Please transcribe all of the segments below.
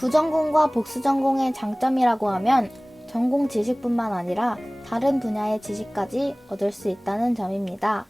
부전공과 복수전공의 장점이라고 하면 전공 지식뿐만 아니라 다른 분야의 지식까지 얻을 수 있다는 점입니다.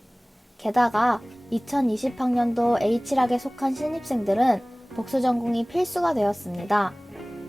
게다가 2020학년도 H락에 속한 신입생들은 복수전공이 필수가 되었습니다.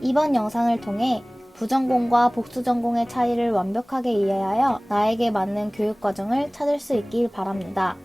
이번 영상을 통해 부전공과 복수전공의 차이를 완벽하게 이해하여 나에게 맞는 교육과정을 찾을 수 있길 바랍니다.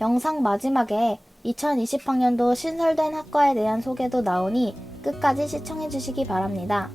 영상 마지막에 2020학년도 신설된 학과에 대한 소개도 나오니 끝까지 시청해 주시기 바랍니다.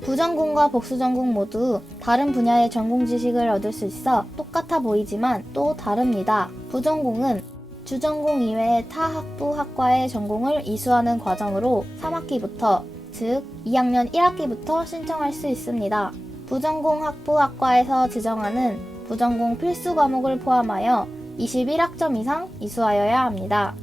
부전공과 복수전공 모두 다른 분야의 전공 지식을 얻을 수 있어 똑같아 보이지만 또 다릅니다. 부전공은 주전공 이외의 타 학부 학과의 전공을 이수하는 과정으로 3학기부터 즉 2학년 1학기부터 신청할 수 있습니다. 부전공 학부 학과에서 지정하는 부전공 필수 과목을 포함하여 21학점 이상 이수하여야 합니다.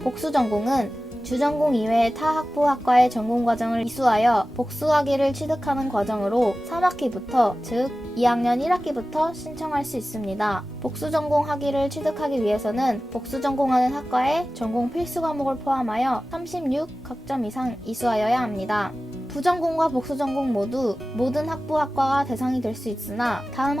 복수 전공은 주전공 이외의 타 학부 학과의 전공 과정을 이수하여 복수학위를 취득하는 과정으로 3학기부터 즉 2학년 1학기부터 신청할 수 있습니다. 복수 전공 학위를 취득하기 위해서는 복수 전공하는 학과의 전공 필수 과목을 포함하여 36학점 이상 이수하여야 합니다. 부전공과 복수전공 모두 모든 학부 학과가 대상이 될 수 있으나 다음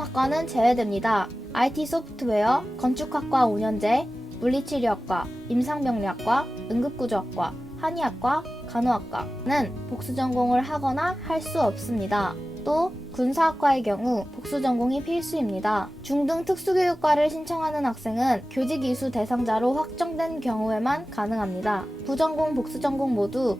학과는 제외됩니다. IT 소프트웨어, 건축학과 5년제, 물리치료학과, 임상병리학과, 응급구조학과, 한의학과, 간호학과는 복수 전공을 하거나 할 수 없습니다. 또 군사학과의 경우 복수 전공이 필수입니다. 중등 특수교육과를 신청하는 학생은 교직 이수 대상자로 확정된 경우에만 가능합니다. 부전공, 복수전공 모두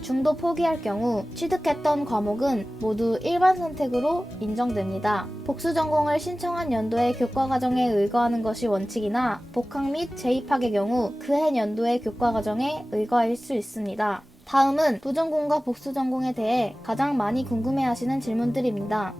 중도 포기할 경우 취득했던 과목은 모두 일반 선택으로 인정됩니다. 복수전공을 신청한 연도의 교과과정에 의거하는 것이 원칙이나 복학 및 재입학의 경우 그해 연도의 교과과정에 의거할 수 있습니다. 다음은 부전공과 복수전공에 대해 가장 많이 궁금해하시는 질문들입니다.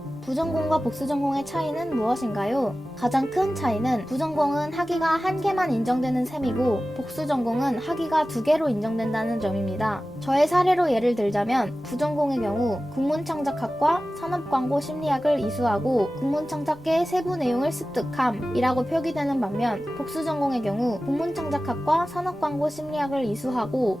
부전공과 복수전공의 차이는 무엇인가요? 가장 큰 차이는 부전공은 학위가 한 개만 인정되는 셈이고 복수전공은 학위가 두 개로 인정된다는 점입니다. 저의 사례로 예를 들자면 부전공의 경우 국문창작학과 산업광고심리학을 이수하고 국문창작계의 세부 내용을 습득함이라고 표기되는 반면 복수전공의 경우 국문창작학과 산업광고심리학을 이수하고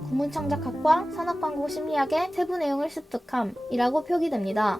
국문창작학과 산업광고심리학의 세부 내용을 습득함이라고 표기됩니다.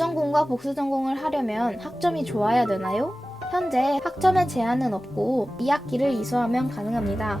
부전공과 복수전공을 하려면 학점이 좋아야 되나요? 현재 학점의 제한은 없고 2학기를 이수하면 가능합니다.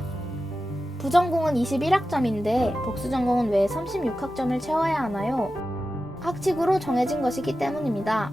부전공은 21학점인데 복수전공은 왜 36학점을 채워야 하나요? 학칙으로 정해진 것이기 때문입니다.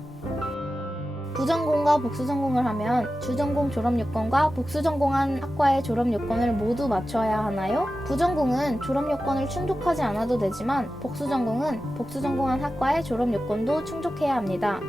부전공과 복수전공을 하면 주전공 졸업 요건과 복수전공한 학과의 졸업 요건을 모두 맞춰야 하나요? 부전공은 졸업 요건을 충족하지 않아도 되지만 복수전공은 복수전공한 학과의 졸업 요건도 충족해야 합니다.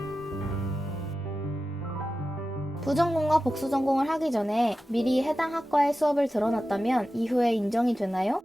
부전공과 복수전공을 하기 전에 미리 해당 학과의 수업을 들어놨다면 이후에 인정이 되나요?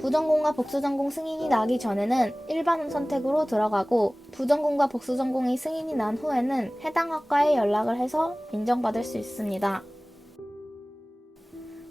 부전공과 복수전공 승인이 나기 전에는 일반 선택으로 들어가고 부전공과 복수전공이 승인이 난 후에는 해당 학과에 연락을 해서 인정받을 수 있습니다.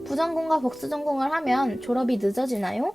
부전공과 복수전공을 하면 졸업이 늦어지나요?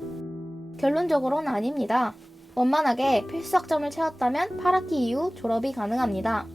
결론적으로는 아닙니다. 원만하게 필수 학점을 채웠다면 8학기 이후 졸업이 가능합니다.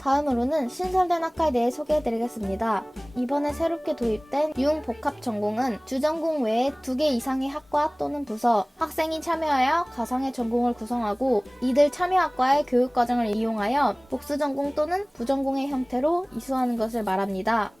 다음으로는 신설된 학과에 대해 소개해드리겠습니다. 이번에 새롭게 도입된 융복합 전공은 주전공 외에 두 개 이상의 학과 또는 부서, 학생이 참여하여 가상의 전공을 구성하고 이들 참여 학과의 교육과정을 이용하여 복수전공 또는 부전공의 형태로 이수하는 것을 말합니다.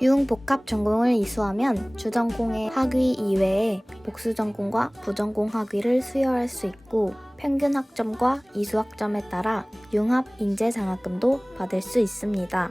융복합 전공을 이수하면 주전공의 학위 이외에 복수전공과 부전공 학위를 수여할 수 있고 평균 학점과 이수 학점에 따라 융합 인재 장학금도 받을 수 있습니다.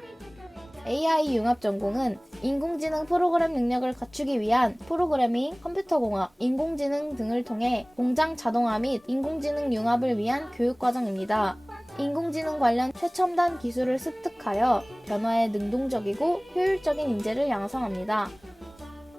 AI 융합 전공은 인공지능 프로그램 능력을 갖추기 위한 프로그래밍, 컴퓨터공학, 인공지능 등을 통해 공장 자동화 및 인공지능 융합을 위한 교육과정입니다. 인공지능 관련 최첨단 기술을 습득하여 변화에 능동적이고 효율적인 인재를 양성합니다.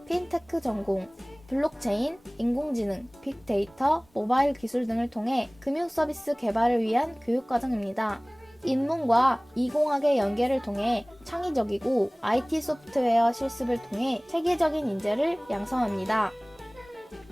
핀테크 전공 블록체인, 인공지능, 빅데이터, 모바일 기술 등을 통해 금융 서비스 개발을 위한 교육과정입니다. 인문과 이공학의 연계를 통해 창의적이고 IT 소프트웨어 실습을 통해 세계적인 인재를 양성합니다.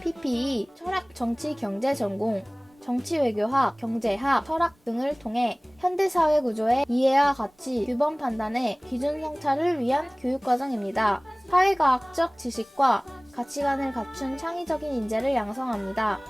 PPE, 철학, 정치, 경제 전공 정치 외교학, 경제학, 철학 등을 통해 현대 사회 구조의 이해와 가치, 규범 판단의 기준 성찰을 위한 교육 과정입니다. 사회과학적 지식과 가치관을 갖춘 창의적인 인재를 양성합니다.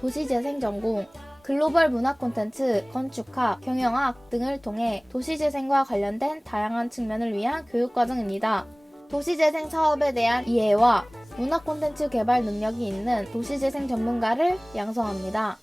도시재생 전공, 글로벌 문화 콘텐츠, 건축학, 경영학 등을 통해 도시재생과 관련된 다양한 측면을 위한 교육 과정입니다. 도시재생 사업에 대한 이해와 문화 콘텐츠 개발 능력이 있는 도시재생 전문가를 양성합니다.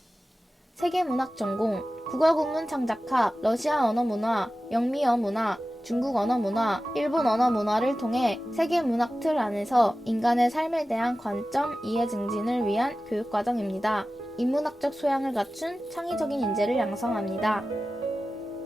세계문학 전공, 국어 국문 창작학, 러시아 언어 문화, 영미어 문화, 중국 언어 문화, 일본 언어 문화를 통해 세계 문학 틀 안에서 인간의 삶에 대한 관점 이해 증진을 위한 교육 과정입니다. 인문학적 소양을 갖춘 창의적인 인재를 양성합니다.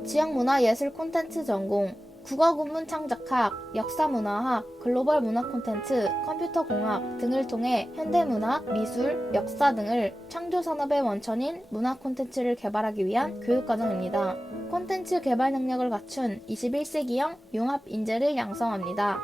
지역 문화 예술 콘텐츠 전공, 국어 국문 창작학, 역사 문화학, 글로벌 문화 콘텐츠, 컴퓨터 공학 등을 통해 현대 문학, 미술, 역사 등을 창조 산업의 원천인 문화 콘텐츠를 개발하기 위한 교육 과정입니다. 콘텐츠 개발 능력을 갖춘 21세기형 융합 인재를 양성합니다.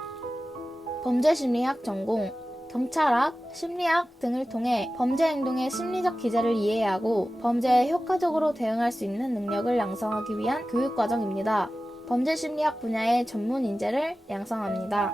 범죄 심리학 전공, 경찰학, 심리학 등을 통해 범죄 행동의 심리적 기제를 이해하고 범죄에 효과적으로 대응할 수 있는 능력을 양성하기 위한 교육 과정입니다. 범죄 심리학 분야의 전문 인재를 양성합니다.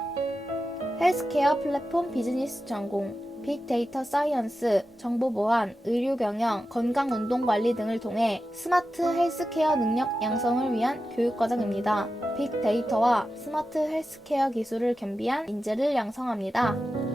헬스케어 플랫폼 비즈니스 전공, 빅데이터 사이언스, 정보보안, 의료경영, 건강운동관리 등을 통해 스마트 헬스케어 능력 양성을 위한 교육과정입니다. 빅데이터와 스마트 헬스케어 기술을 겸비한 인재를 양성합니다.